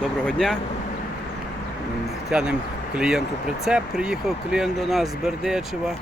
Доброго дня. Тянемо клієнту прицеп. Приїхав клієнт до нас з Бердичева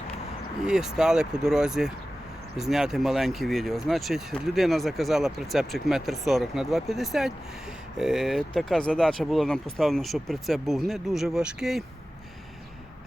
і стали по дорозі зняти маленьке відео. Значить, людина заказала прицепчик 1,40 на 2,50. Е, Така задача була нам поставлена, щоб прицеп був не дуже важкий.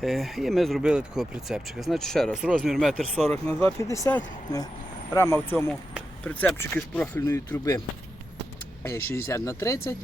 Е, І ми зробили такого прицепчика. Значить, ще раз, розмір 1,40 на 2,50. Е, Рама в цьому прицепчику з профільної труби е, 60 на 30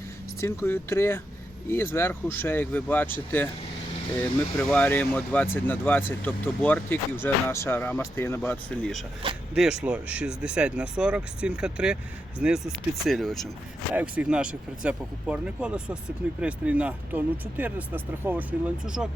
з цінкою 3. І зверху ще, як ви бачите, е, ми приварюємо 20 на 20, тобто бортик, і вже наша рама стає набагато сильніша. Дишло 60 на 40, стінка 3, знизу з підсилювачем. А як у всіх наших прицепах упорне колесо, сцепний пристрій на тонну 400, страховочний ланцюжок,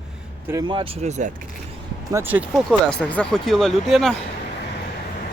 тримач розетки. Значить, по колесах захотіла людина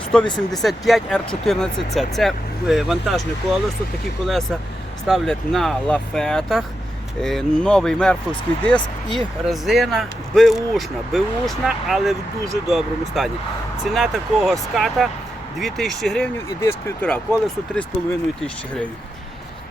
185 R14C. Це е, вантажне колесо. Такі колеса ставлять на лафетах. Е, Новий мерфовський диск і резина беушна. Беушна, але в дуже доброму стані. Ціна такого ската 2000 гривень і диск 1,5. Колесо 3,5 тисячі гривень.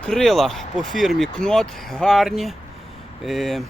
Крила по фірмі Кнот гарні, е,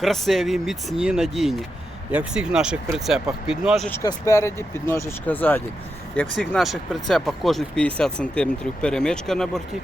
красиві, міцні, надійні. Як в всіх наших прицепах, підножечка спереді, підножечка ззаді. Як в всіх наших прицепах, кожних 50 см перемичка на борті.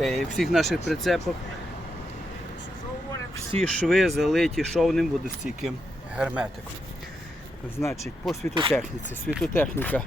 Е, всіх наших прицепах всі шви залиті шовним водостійким герметиком. Значить, по світотехніці. Світотехніка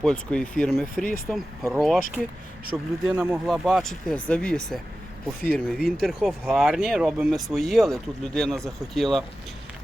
польської фірми Фрістом, рожки, щоб людина могла бачити, завіси по фірмі Вінтерхоф гарні, робимо свої, але тут людина захотіла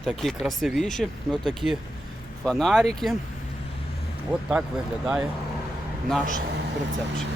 такі красивіші, ось такі фонарики. От так виглядає наш прицепчик.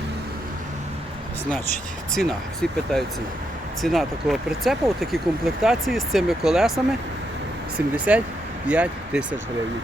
Значить, ціна. Всі питають ціну. Ціна такого прицепа у такій комплектації з цими колесами 75 тисяч гривень.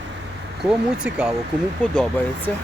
Кому цікаво, кому подобається,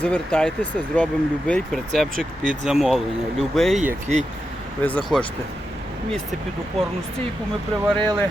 звертайтеся, зробимо будь-який прицепчик під замовлення. Любий, який ви захочете. Місце під опорну стійку ми приварили.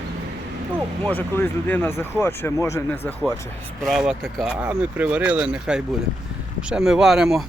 Ну, може колись людина захоче, може не захоче. Справа така. А ми приварили, нехай буде. Ще ми варимо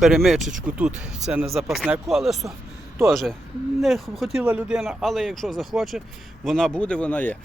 перемичечку тут це не запасне колесо. Теж не хотіла людина, але якщо захоче, вона буде, вона є.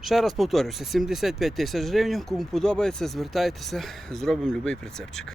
Ще раз повторюся, 75 тисяч гривень. Кому подобається, звертайтеся, зробимо будь-який прицепчик.